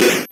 you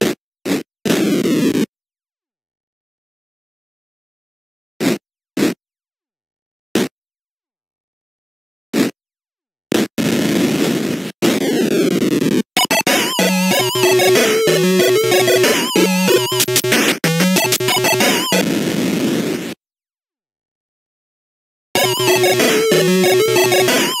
ハハハハ!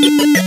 なに?